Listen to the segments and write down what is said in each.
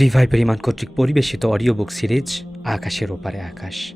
রিভাই পরিমাণ কর্তৃক পরিবেশিত অডিও বুক সিরিজ আকাশের ওপারে আকাশ।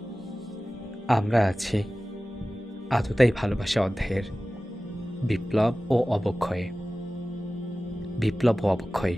আমরা আছি আততাই ভালোবাসা অধ্যায়ের বিপ্লব ও অবক্ষয়ে। বিপ্লব ও অবক্ষয়।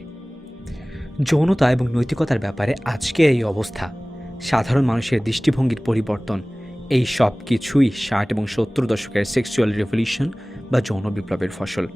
যৌনতা এবং নৈতিকতার ব্যাপারে আজকে এই অবস্থা, সাধারণ মানুষের দৃষ্টিভঙ্গির পরিবর্তন, এই সব কিছুই ষাট এবং সত্তর দশকের সেক্সুয়াল রেভলিউশন বা যৌন বিপ্লবের ফসল।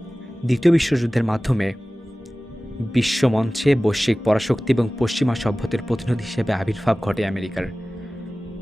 দ্বিতীয় বিশ্বযুদ্ধের মাধ্যমে বিশ্বমঞ্চে বৈশ্বিক পরাশক্তি এবং পশ্চিমা সভ্যতার প্রতিনিধি হিসেবে আবির্ভাব ঘটে আমেরিকার।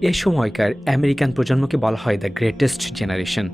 এ সময়কার আমেরিকান প্রজন্মকে বলা হয় দ্য গ্রেটেস্ট জেনারেশন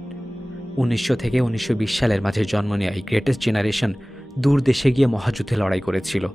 উনিশশো থেকে উনিশশো বিশ সালের মাঝে জন্ম নেওয়া এই গ্রেটেস্ট জেনারেশন দূর দেশে গিয়ে মহাযুদ্ধে লড়াই করেছিল।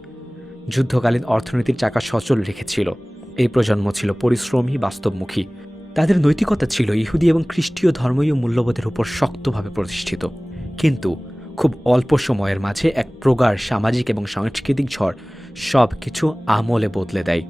যুদ্ধকালীন অর্থনীতির চাকা সচল রেখেছিল। এই প্রজন্ম ছিল পরিশ্রমী, বাস্তবমুখী। তাদের নৈতিকতা ছিল ইহুদি এবং খ্রিস্টীয় ধর্মীয় মূল্যবোধের উপর শক্তভাবে প্রতিষ্ঠিত। কিন্তু খুব অল্প সময়ের মাঝে এক প্রগাঢ় সামাজিক এবং সাংস্কৃতিক ঝড় সব কিছু আমলে বদলে দেয়।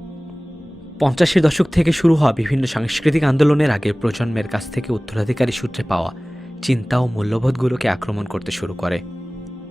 পঞ্চাশের দশক থেকে শুরু হওয়া বিভিন্ন সাংস্কৃতিক আন্দোলনের আগে প্রজন্মের কাছ থেকে উত্তরাধিকারী সূত্রে পাওয়া চিন্তা ও মূল্যবোধগুলোকে আক্রমণ করতে শুরু করে।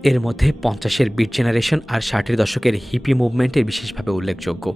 এর মধ্যে পঞ্চাশের বিট জেনারেশন আর ষাটের দশকের হিপি মুভমেন্টের বিশেষভাবে উল্লেখযোগ্য।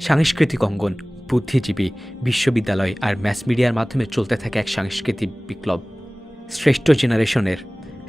সাংস্কৃতিক অঙ্গন, বুদ্ধিজীবী, বিশ্ববিদ্যালয় আর ম্যাস মিডিয়ার মাধ্যমে চলতে থাকে এক সাংস্কৃতিক বিপ্লব। শ্রেষ্ঠ জেনারেশনের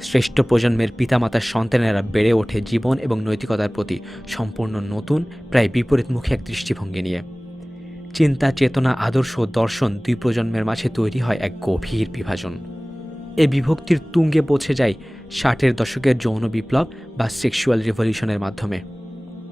শ্রেষ্ঠ প্রজন্মের পিতামাতার সন্তানেরা বেড়ে ওঠে জীবন এবং নৈতিকতার প্রতি সম্পূর্ণ নতুন, প্রায় বিপরীতমুখী এক দৃষ্টিভঙ্গি নিয়ে। চিন্তা, চেতনা, আদর্শ দর্শন দুই প্রজন্মের মাঝে তৈরি হয় এক গভীর বিভাজন। এ বিভক্তির তুঙ্গে পৌঁছে যায় ষাটের দশকের যৌন বিপ্লব বা সেক্সুয়াল রিভলিউশনের মাধ্যমে।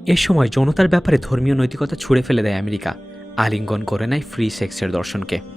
এ সময় যৌনতার ব্যাপারে ধর্মীয় নৈতিকতা ছুঁড়ে ফেলে দেয় আমেরিকা। আলিঙ্গন করে নেয় ফ্রি সেক্সের দর্শনকে।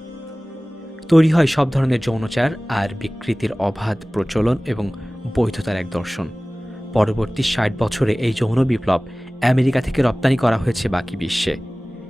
তৈরি হয় সব ধরনের যৌনচার আর বিকৃতির অবাধ প্রচলন এবং বৈধতার এক দর্শন। পরবর্তী ষাট বছরে এই যৌন বিপ্লব আমেরিকা থেকে রপ্তানি করা হয়েছে বাকি বিশ্বে।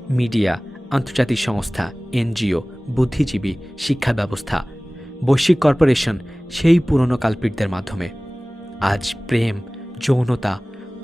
মিডিয়া, আন্তর্জাতিক সংস্থা, এনজিও, বুদ্ধিজীবী, শিক্ষা ব্যবস্থা, বৈশ্বিক কর্পোরেশন সেই পুরনো কালপিটদের মাধ্যমে। আজ প্রেম, যৌনতা,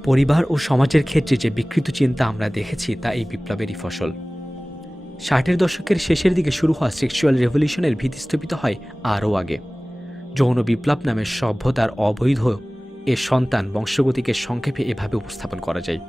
পরিবার ও সমাজের ক্ষেত্রে যে বিকৃত চিন্তা আমরা দেখেছি তা এই বিপ্লবেরই ফসল। ষাটের দশকের শেষের দিকে শুরু হওয়া সেক্সুয়াল রেভলিউশনের ভীতি স্থাপিত হয় আরও আগে। যৌন বিপ্লব নামের সভ্যতার অবৈধ এ সন্তান বংশগতিকে সংক্ষেপে এভাবে উপস্থাপন করা যায়।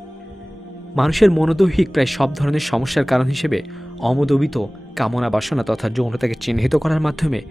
মানুষের মনোদৈহিক প্রায় সব ধরনের সমস্যার কারণ হিসেবে অমদবিত কামনা বাসনা তথা যৌনতাকে চিহ্নিত করার মাধ্যমে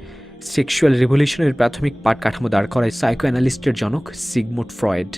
সেক্সুয়াল রেভলিউশনের প্রাথমিক পাঠ কাঠামো দাঁড় করায় সাইকো অ্যানালিস্টের জনক সিগমুড ফ্রয়েড।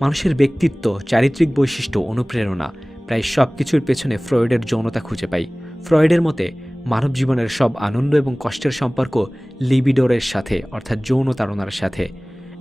মানুষের ব্যক্তিত্ব, চারিত্রিক বৈশিষ্ট্য, অনুপ্রেরণা, প্রায় সব কিছুর পেছনে ফ্রয়েডের যৌনতা খুঁজে পাই ফ্রয়েডের মতে মানব জীবনের সব আনন্দ এবং কষ্টের সম্পর্ক লিবিডোরের সাথে, অর্থাৎ যৌন তাড়নার সাথে।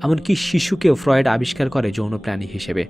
এমনকি শিশুকেও ফ্রয়েড আবিষ্কার করে যৌন প্রাণী হিসেবে।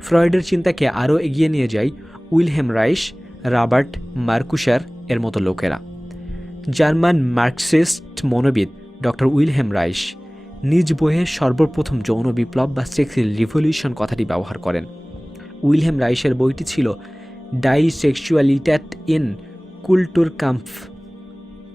ফ্রয়েডের চিন্তাকে আরও এগিয়ে নিয়ে যায় উইলহেম রাইস, রবার্ট মার্কুসার এর মতো লোকেরা। জার্মান মার্কসিস্ট মনোবিদ ডক্টর উইলহেম রাইস নিজ বইয়ে সর্বপ্রথম যৌন বিপ্লব বা সেক্সুয়াল রিভলিউশন কথাটি ব্যবহার করেন। উইলহেম রাইসের বইটি ছিল ডাইসেক্সুয়ালিট্যাট ইন কুলটুর কাম্ফ,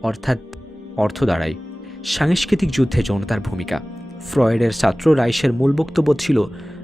অর্থাৎ অর্থ দাঁড়ায় সাংস্কৃতিক যুদ্ধে যৌনতার ভূমিকা। ফ্রয়েডের ছাত্র রাইসের মূল বক্তব্য ছিল,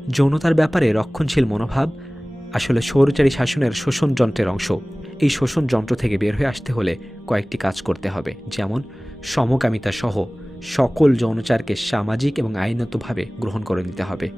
যৌনতার ব্যাপারে রক্ষণশীল মনোভাব আসলে সৌরচারী শাসনের শোষণ যন্ত্রের অংশ। এই শোষণ যন্ত্র থেকে বের হয়ে আসতে হলে কয়েকটি কাজ করতে হবে, যেমন সমকামিতা সহ সকল যৌনচারকে সামাজিক এবং আইনতভাবে গ্রহণ করে নিতে হবে।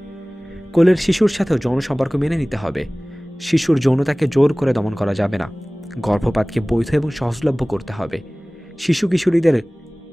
কোলের শিশুর সাথেও যৌন সম্পর্ক মেনে নিতে হবে। শিশুর যৌনতাকে জোর করে দমন করা যাবে না। গর্ভপাতকে বৈধ এবং সহজলভ্য করতে হবে। শিশু কিশোরীদের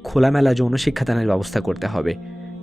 খোলামেলা যৌন শিক্ষাদানের ব্যবস্থা করতে হবে।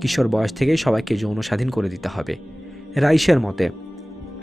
কিশোর বয়স থেকেই সবাইকে যৌন স্বাধীন করে দিতে হবে। রাইসের মতে,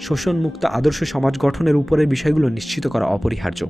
শোষণমুক্ত আদর্শ সমাজ গঠনের উপরের বিষয়গুলো নিশ্চিত করা অপরিহার্য।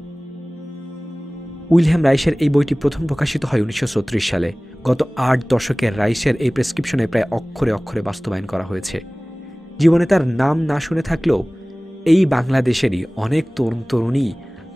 উইলহেম রাইসের এই বইটি প্রথম প্রকাশিত হয় উনিশশো সালে। গত আট দশকের রাইসের এই প্রেসক্রিপশনে প্রায় অক্ষরে অক্ষরে বাস্তবায়ন করা হয়েছে। জীবনে তার নাম না শুনে থাকলেও এই বাংলাদেশেরই অনেক তরুণ তরুণী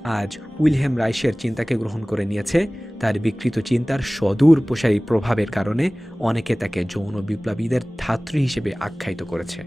আজ উইলহেম রাইসের চিন্তাকে গ্রহণ করে নিয়েছে। তার বিকৃত চিন্তার সদূর প্রসারী প্রভাবের কারণে অনেকে তাকে যৌন বিপ্লবীদের ধাত্রী হিসেবে আখ্যায়িত করেছে।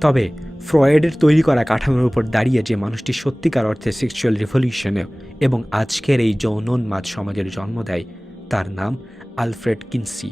তবে ফ্রয়েডের তৈরি করা কাঠামোর উপর দাঁড়িয়ে যে মানুষটি সত্যিকার অর্থে সেক্সুয়াল রিভলিউশনে এবং আজকের এই যৌনোন্মাদ সমাজের জন্ম দেয়, তার নাম আলফ্রেড কিনসি।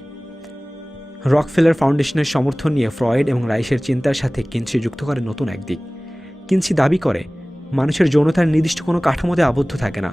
রকফেলার ফাউন্ডেশনের সমর্থন নিয়ে ফ্রয়েড এবং রাইসের চিন্তার সাথে কিনসি যুক্ত করে নতুন এক দিক কিনসি দাবি করে, মানুষের যৌনতার নির্দিষ্ট কোনো কাঠামোতে আবদ্ধ থাকে না।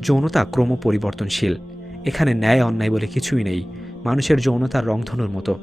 যৌনতা ক্রম পরিবর্তনশীল। এখানে ন্যায় অন্যায় বলে কিছুই নেই। মানুষের যৌনতার রংধনুর মতো।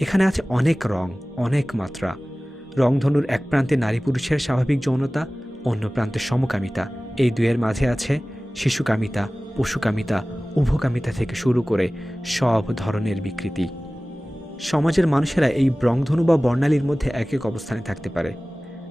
এখানে আছে অনেক রং, অনেক মাত্রা। রংধনুর এক প্রান্তে নারী পুরুষের স্বাভাবিক যৌনতা, অন্য প্রান্তে সমকামিতা। এই দুয়ের মাঝে আছে শিশুকামিতা, পশুকামিতা, উভকামিতা থেকে শুরু করে সব ধরনের বিকৃতি। সমাজের মানুষেরা এই ব্রংধনু বা বর্ণালীর মধ্যে এক এক অবস্থানে থাকতে পারে।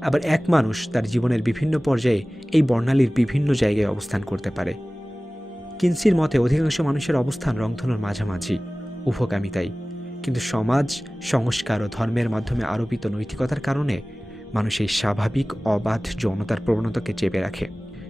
আবার এক মানুষ তার জীবনের বিভিন্ন পর্যায়ে এই বর্ণালীর বিভিন্ন জায়গায় অবস্থান করতে পারে। কিনসির মতে অধিকাংশ মানুষের অবস্থান রংধনুর মাঝামাঝি, উভকামিতাই। কিন্তু সমাজ, সংস্কার ও ধর্মের মাধ্যমে আরোপিত নৈতিকতার কারণে মানুষ এই স্বাভাবিক, অবাধ যৌনতার প্রবণতাকে চেপে রাখে।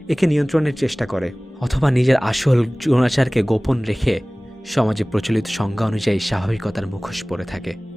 একে নিয়ন্ত্রণের চেষ্টা করে। অথবা নিজের আসল যৌনাচারকে গোপন রেখে সমাজে প্রচলিত সংজ্ঞা অনুযায়ী স্বাভাবিকতার মুখোশ পরে থাকে।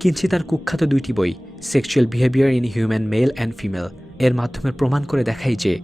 কিঞ্চি তার কুখ্যাত দুইটি বই sexual behaviour in human male and female এর মাধ্যমে প্রমাণ করে দেখাই যে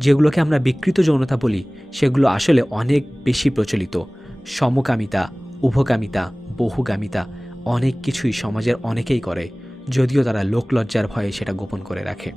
যেগুলোকে আমরা বিকৃত যৌনতা বলি, সেগুলো আসলে অনেক বেশি প্রচলিত। সমকামিতা, উভকামিতা, বহুগামিতা অনেক কিছুই সমাজের অনেকেই করে, যদিও তারা লোকলজ্জার ভয়ে সেটা গোপন করে রাখে।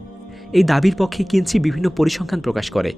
এই দাবির পক্ষে কিঞ্চি বিভিন্ন পরিসংখ্যান প্রকাশ করে,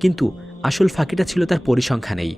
কিন্তু আসল ফাঁকিটা ছিল তার পরিসংখ্যানেই।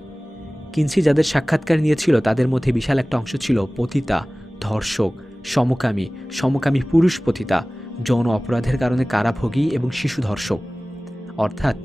কিঞ্চি যাদের সাক্ষাৎকার নিয়েছিল, তাদের মধ্যে বিশাল একটা অংশ ছিল পতিতা ধর্ষক, সমকামী সমকামী পুরুষ পতিতা, যৌন অপরাধের কারণে কারাভোগী এবং শিশু ধর্ষক। অর্থাৎ,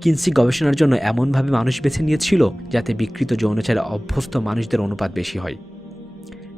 কিনসি গবেষণার জন্য এমনভাবে মানুষ বেছে নিয়েছিল যাতে বিকৃত যৌনচারে অভ্যস্ত মানুষদের অনুপাত বেশি হয়।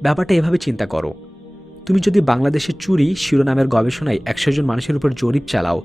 ব্যাপারটা এভাবে চিন্তা করো। তুমি যদি বাংলাদেশের চুরি শিরোনামের গবেষণায় একশো জন মানুষের উপর জরিপ চালাও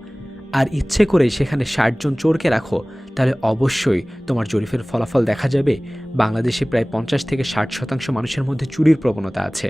আর ইচ্ছে করে সেখানে ষাটজন চোরকে রাখো, তাহলে অবশ্যই তোমার জরিপের ফলাফল দেখা যাবে। বাংলাদেশে প্রায় পঞ্চাশ থেকে ষাট শতাংশ মানুষের মধ্যে চুরির প্রবণতা আছে।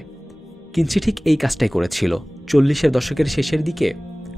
কিনসি ঠিক এই কাজটাই করেছিল। চল্লিশের দশকের শেষের দিকে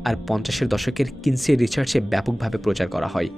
আর পঞ্চাশের দশকের কিনসির রিসার্চে ব্যাপকভাবে প্রচার করা হয়।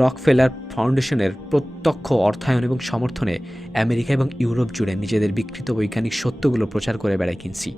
রক ফেলার ফাউন্ডেশনের প্রত্যক্ষ অর্থায়ন এবং সমর্থনে আমেরিকা এবং ইউরোপ জুড়ে নিজেদের বিকৃত বৈজ্ঞানিক সত্যগুলো প্রচার করে বেড়ায় কিনসি।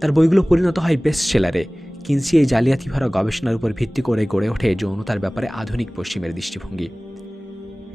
তার বইগুলো পরিণত হয় বেস্ট সেলারে কিনসি এই জালিয়াতি ভরা গবেষণার উপর ভিত্তি করে গড়ে ওঠে যৌনতার ব্যাপারে আধুনিক পশ্চিমের দৃষ্টিভঙ্গি।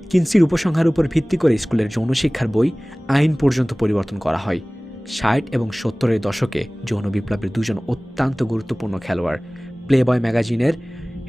কিনসির উপসংহার উপর ভিত্তি করে স্কুলের যৌন শিক্ষার বই আইন পর্যন্ত পরিবর্তন করা হয়। ষাট এবং সত্তরের দশকে যৌন বিপ্লবের দুজন অত্যন্ত গুরুত্বপূর্ণ খেলোয়াড় প্লে বয় ম্যাগাজিনের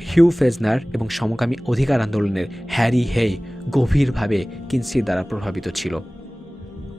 হিউ ফেজনার এবং সমকামী অধিকার আন্দোলনের হ্যারি হেই গভীরভাবে কিনসির দ্বারা প্রভাবিত ছিল।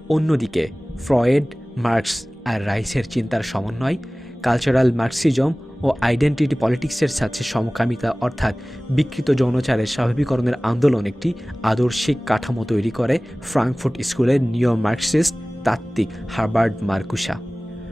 অন্যদিকে, ফ্রয়েড, মার্কস আর রাইসের চিন্তার সমন্বয়, কালচারাল মার্কসিজম ও আইডেন্টিটি পলিটিক্সের সাথে সমকামিতা অর্থাৎ বিকৃত যৌনচারের স্বাভাবিকরণের আন্দোলন একটি আদর্শিক কাঠামো তৈরি করে ফ্রাঙ্কফুর্ট স্কুলের নিও মার্কসিস্ট তাত্ত্বিক হার্বার্ড মার্কুসা।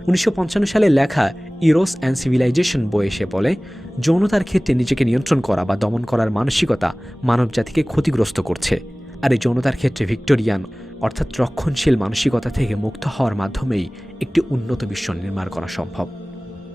উনিশশো পঞ্চান্ন সালে লেখা ইরোস অ্যান্ড সিভিলাইজেশন বই এসে বলে, যৌনতার ক্ষেত্রে নিজেকে নিয়ন্ত্রণ করা বা দমন করার মানসিকতা মানবজাতিকে ক্ষতিগ্রস্ত করছে। আর এই যৌনতার ক্ষেত্রে ভিক্টোরিয়ান অর্থাৎ রক্ষণশীল মানসিকতা থেকে মুক্ত হওয়ার মাধ্যমেই একটি উন্নত বিশ্ব নির্মাণ করা সম্ভব।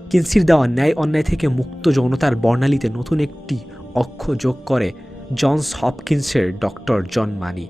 কিনসির দেওয়া ন্যায় অন্যায় থেকে মুক্ত যৌনতার বর্ণালীতে নতুন একটি অক্ষ যোগ করে জনস হপকিন্সের ডক্টর জন মানি।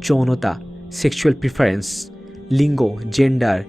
যৌনতা, সেক্সুয়াল প্রিফারেন্স, লিঙ্গ, জেন্ডার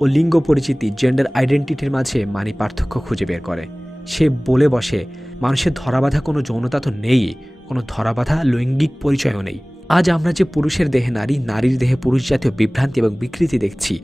ও লিঙ্গ পরিচিতি, জেন্ডার আইডেন্টিটির মাঝে মানি পার্থক্য খুঁজে বের করে। সে বলে বসে, মানুষের ধরাবাধা কোনো যৌনতা তো নেই, কোনো ধরাবাধা লৈঙ্গিক পরিচয়ও নেই। আজ আমরা যে পুরুষের দেহে নারী, নারীর দেহে পুরুষ জাতীয় বিভ্রান্তি এবং বিকৃতি দেখছি,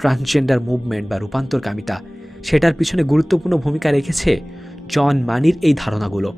ট্রান্সজেন্ডার মুভমেন্ট বা রূপান্তরকামিতা সেটার পিছনে গুরুত্বপূর্ণ ভূমিকা রেখেছে জন মানির এই ধারণাগুলো।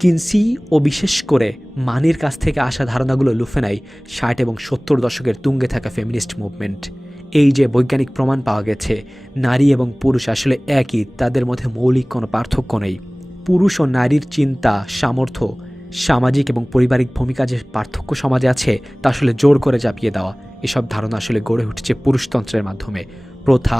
কিনসি ও বিশেষ করে মানির কাছ থেকে আসা ধারণাগুলো লুফে নেয় ষাট এবং সত্তর দশকের তুঙ্গে থাকা ফেমিনিস্ট মুভমেন্ট। এই যে বৈজ্ঞানিক প্রমাণ পাওয়া গেছে, নারী এবং পুরুষ আসলে একই, তাদের মধ্যে মৌলিক কোনো পার্থক্য নেই। পুরুষ ও নারীর চিন্তা, সামর্থ্য, সামাজিক এবং পারিবারিক ভূমিকা যে পার্থক্য সমাজে আছে, তা আসলে জোর করে চাপিয়ে দেওয়া। এসব ধারণা আসলে গড়ে উঠছে পুরুষতন্ত্রের মাধ্যমে। প্রথা,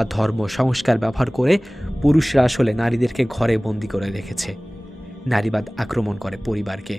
ধর্ম, সংস্কার ব্যবহার করে পুরুষরা আসলে নারীদেরকে ঘরে বন্দি করে রেখেছে। নারীবাদ আক্রমণ করে পরিবারকে।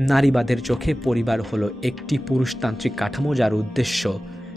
নারীবাদের চোখে পরিবার হলো একটি পুরুষতান্ত্রিক কাঠামো যার উদ্দেশ্য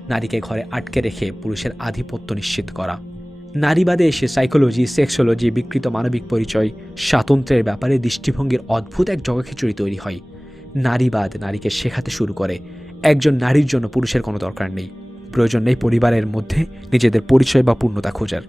নারীকে ঘরে আটকে রেখে পুরুষের আধিপত্য নিশ্চিত করা। নারীবাদে এসে সাইকোলজি সেক্সোলজি বিকৃত মানবিক পরিচয় স্বাতন্ত্র্যের ব্যাপারে দৃষ্টিভঙ্গির অদ্ভুত এক জগখিচুড়ি তৈরি হয়। নারীবাদ নারীকে শেখাতে শুরু করে। একজন নারীর জন্য পুরুষের কোনো দরকার নেই। প্রয়োজন নেই পরিবারের মধ্যে নিজেদের পরিচয় বা পূর্ণতা খোঁজার।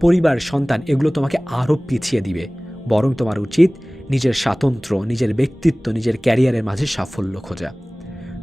পরিবার, সন্তান এগুলো তোমাকে আরও পিছিয়ে দিবে। বরং তোমার উচিত নিজের স্বাতন্ত্র, নিজের ব্যক্তিত্ব, নিজের ক্যারিয়ারের মাঝে সাফল্য খোঁজা।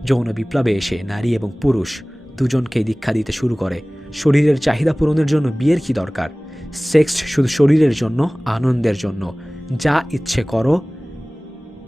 যৌন বিপ্লবে এসে নারী এবং পুরুষ দুজনকেই দীক্ষা দিতে শুরু করে। শরীরের চাহিদা পূরণের জন্য বিয়ের কি দরকার? সেক্স শুধু শরীরের জন্য, আনন্দের জন্য। যা ইচ্ছে করো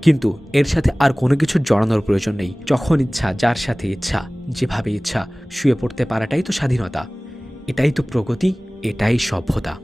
কিন্তু এর সাথে আর কোনো কিছু জড়ানোর প্রয়োজন নেই। যখন ইচ্ছা, যার সাথে ইচ্ছা, যেভাবে ইচ্ছা, শুয়ে পড়তে পারাটাই তো স্বাধীনতা। এটাই তো প্রগতি, এটাই সভ্যতা।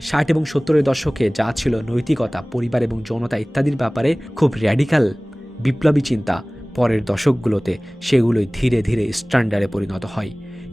ষাট এবং সত্তরের দশকে যা ছিল নৈতিকতা, পরিবার এবং যৌনতা ইত্যাদির ব্যাপারে খুব র্যাডিক্যাল বিপ্লবী চিন্তা, পরের দশকগুলোতে সেগুলোই ধীরে ধীরে স্ট্যান্ডার্ডে পরিণত হয়।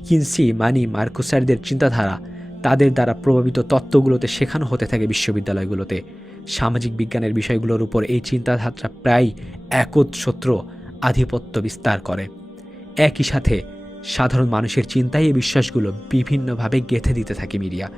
কিনসি, মানি, মার্কুসারদের চিন্তাধারা, তাদের দ্বারা প্রভাবিত তত্ত্বগুলোতে শেখানো হতে থাকে বিশ্ববিদ্যালয়গুলোতে। সামাজিক বিজ্ঞানের বিষয়গুলোর উপর এই চিন্তাধারা প্রায় একচ্ছত্র আধিপত্য বিস্তার করে। একই সাথে সাধারণ মানুষের চিন্তায় এই বিশ্বাসগুলো বিভিন্নভাবে গেঁথে দিতে থাকে মিডিয়া।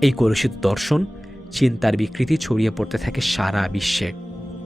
এই কলুষিত দর্শন, চিন্তার বিকৃতি ছড়িয়ে পড়তে থাকে সারা বিশ্বে।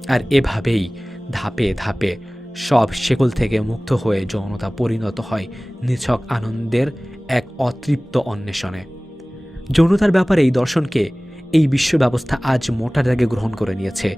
আর এভাবেই ধাপে ধাপে সব শেকল থেকে মুক্ত হয়ে যৌনতা পরিণত হয় নিছক আনন্দের এক অতৃপ্ত অন্বেষণে। যৌনতার ব্যাপারে এই দর্শনকে এই বিশ্ব ব্যবস্থা আজ মোটা দাগে গ্রহণ করে নিয়েছে।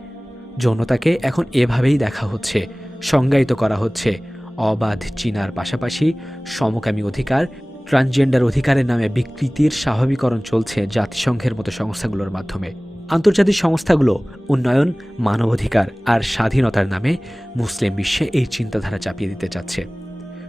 যৌনতাকে এখন এভাবেই দেখা হচ্ছে, সংজ্ঞায়িত করা হচ্ছে। অবাধ চিনার পাশাপাশি সমকামী অধিকার, ট্রান্সজেন্ডার অধিকারের নামে বিকৃতির স্বাভাবিকরণ চলছে জাতিসংঘের মতো সংস্থাগুলোর মাধ্যমে। আন্তর্জাতিক সংস্থাগুলো উন্নয়ন, মানবাধিকার আর স্বাধীনতার নামে মুসলিম বিশ্বে এই চিন্তাধারা চাপিয়ে দিতে চাচ্ছে।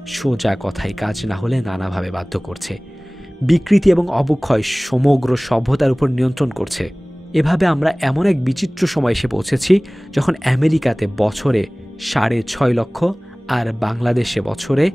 সোজা কথায় কাজ না হলে নানাভাবে বাধ্য করছে। বিকৃতি এবং অবক্ষয় সমগ্র সভ্যতার উপর নিয়ন্ত্রণ করছে। এভাবে আমরা এমন এক বিচিত্র সময় এসে পৌঁছেছি যখন আমেরিকাতে বছরে সাড়ে ছয় লক্ষ আর বাংলাদেশে বছরে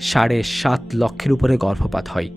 সাড়ে সাত লক্ষের উপরে গর্ভপাত হয়।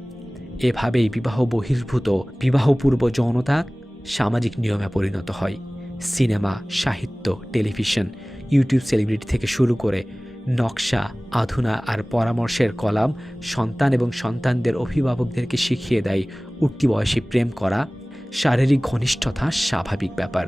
এভাবেই বিবাহ বহির্ভূত বিবাহপূর্ব যৌনতা সামাজিক নিয়মে পরিণত হয়। সিনেমা, সাহিত্য, টেলিভিশন, ইউটিউব সেলিব্রিটি থেকে শুরু করে নকশা, আধুনা আর পরামর্শের কলাম সন্তান এবং সন্তানদের অভিভাবকদেরকে শিখিয়ে দেয় উঠতি বয়সী প্রেম করা। শারীরিক ঘনিষ্ঠতা স্বাভাবিক ব্যাপার।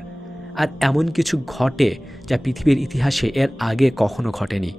আর এমন কিছু ঘটে যা পৃথিবীর ইতিহাসে এর আগে কখনো ঘটেনি।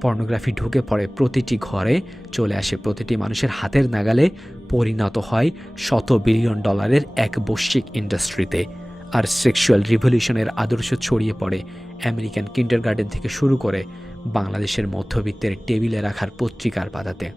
পর্নোগ্রাফি ঢুকে পড়ে প্রতিটি ঘরে, চলে আসে প্রতিটি মানুষের হাতের নাগালে, পরিণত হয় শত বিলিয়ন ডলারের এক বৈশ্বিক ইন্ডাস্ট্রিতে। আর সেক্সুয়াল রিভলিউশনের আদর্শ ছড়িয়ে পড়ে আমেরিকান কিন্ডার গার্ডেন থেকে শুরু করে বাংলাদেশের মধ্যবিত্তের টেবিলে রাখার পত্রিকার পাতাতে।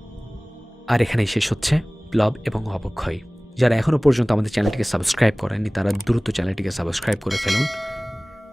আর এখানেই শেষ হচ্ছে। ব্লব এবং অবক্ষয়। যারা এখনও পর্যন্ত আমাদের চ্যানেলটিকে সাবস্ক্রাইব করেননি, তারা দ্রুত চ্যানেলটিকে সাবস্ক্রাইব করে ফেলুন।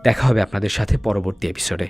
দেখা হবে আপনাদের সাথে পরবর্তী এপিসোডে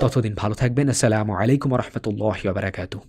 ততদিন ভালো থাকবেন। আসসালামু আলাইকুম রহমতুল্লাহ বারাকাতু